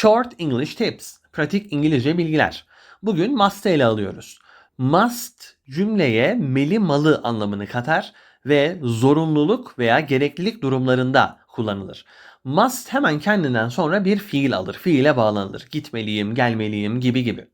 Short English Tips. Pratik İngilizce bilgiler. Bugün must'ı ele alıyoruz. Must cümleye meli malı anlamını katar ve zorunluluk veya gereklilik durumlarında kullanılır. Must hemen kendinden sonra bir fiil alır. Fiile bağlanılır. Gitmeliyim, gelmeliyim gibi gibi.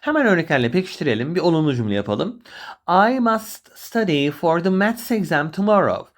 Hemen örneklerle pekiştirelim. Bir olumlu cümle yapalım. I must study for the maths exam tomorrow.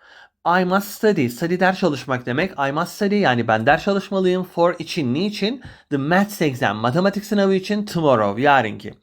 I must study. Study ders çalışmak demek. I must study yani ben ders çalışmalıyım. For için niçin? The maths exam. Matematik sınavı için tomorrow. Yarınki.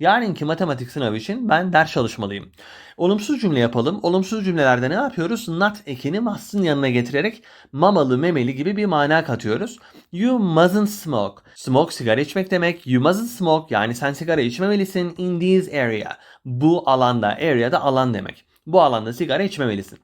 Yarınki matematik sınavı için ben ders çalışmalıyım. Olumsuz cümle yapalım. Olumsuz cümlelerde ne yapıyoruz? Not ekini must'ın yanına getirerek mamalı memeli gibi bir mana katıyoruz. You mustn't smoke. Smoke sigara içmek demek. You mustn't smoke yani sen sigara içmemelisin in this area. Bu alanda. Area'da alan demek. Bu alanda sigara içmemelisin.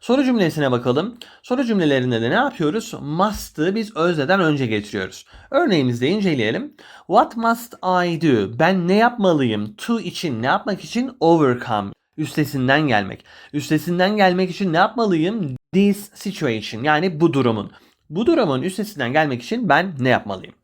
Soru cümlesine bakalım. Soru cümlelerinde de ne yapıyoruz? Must'ı biz özneden önce getiriyoruz. Örneğimizde inceleyelim. What must I do? Ben ne yapmalıyım? To için, ne yapmak için? Overcome. Üstesinden gelmek. Üstesinden gelmek için ne yapmalıyım? This situation. Yani bu durumun. Bu durumun üstesinden gelmek için ben ne yapmalıyım?